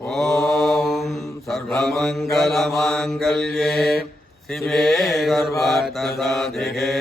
ॐ सर्वमङ्गलमाङ्गल्ये शिवे गर्वार्थसाधिके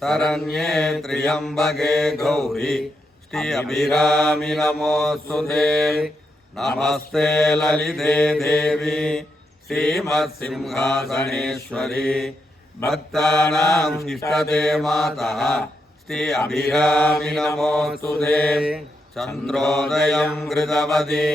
शरण्ये त्र्यम्बके गौरि श्री अभिरामि नमोऽस्तु ते। नमस्ते ललिते देवी श्रीमत्सिंहासनेश्वरी। भक्तानाम् इष्टदे मातः श्री अभिरामि नमोऽस्तु ते। चन्द्रोदयम् कृतवती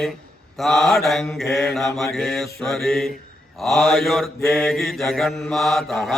ताडङ्गेण महेश्वरि आयुर्देहि जगन्मातः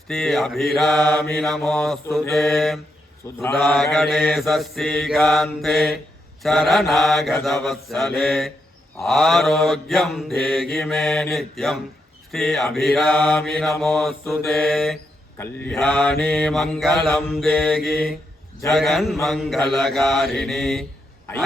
श्री अभिरामि नमोऽस्तु ते सुधागणेशश्रीकान्ते शरणागतवत्सले आरोग्यम् देहि मे नित्यम् श्री अभिरामि नमोऽस्तु ते कल्याणी मङ्गलम् देहि जगन्मङ्गलकारिणि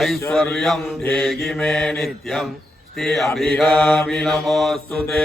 ऐश्वर्यम् देहि मे नित्यम् श्री अभिरामि नमोऽस्तु ते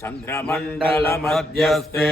चन्द्रमण्डलमध्यस्थे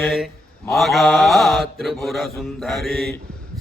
मागात्रिपुरसुन्दरि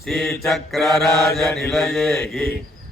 श्रीचक्रराजनिलये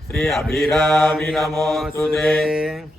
श्री अभिरामि नमोऽस्तु ते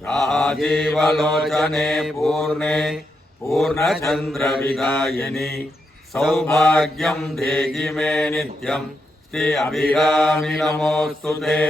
राजीवलोचने पूर्णे पूर्णचन्द्रविदायिनि सौभाग्यम् देहि मे नित्यम् श्री अभिरामि नमोऽस्तु ते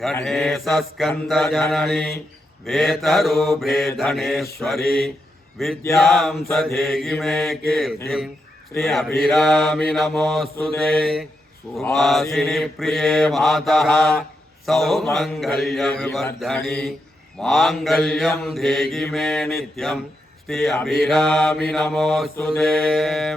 गणेशस्कन्दजननि वेतरूपे धनेश्वरि विद्यां स देहि मे कीर्तिम् श्री अभिरामि नमोऽस्तु ते। सुवासिनि प्रिये मातः, सौमङ्गल्यविवर्धनि माङ्गल्यम् देहि मे नित्यम् श्री अभिरामि नमोऽस्तु ते।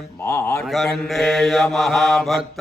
मार्कण्डेय महाभक्त,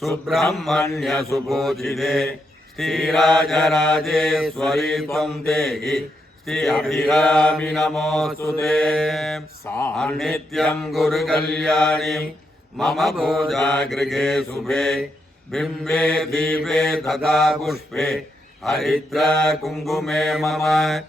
सुब्रह्मण्य सुबोधिते श्रीराजराजेश्वरी त्वम् देहि अभिरामि नमोऽस्तु ते। सान्नित्यम् गुरुकल्याणि मम भोजागृहे शुभे। बिम्बे दीपे तथा पुष्पे हरिद्रा कुङ्कुमे मम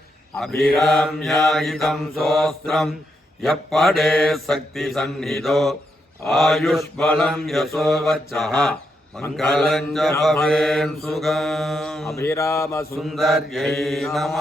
अभिराम्यायितम् सोऽस्त्रम् यः पडे शक्तिसन्निधो। आयुष्बलम् यशो वचः மங்களஞ்சபவேன் சுகம். அபிராம சுந்தர்யை நம.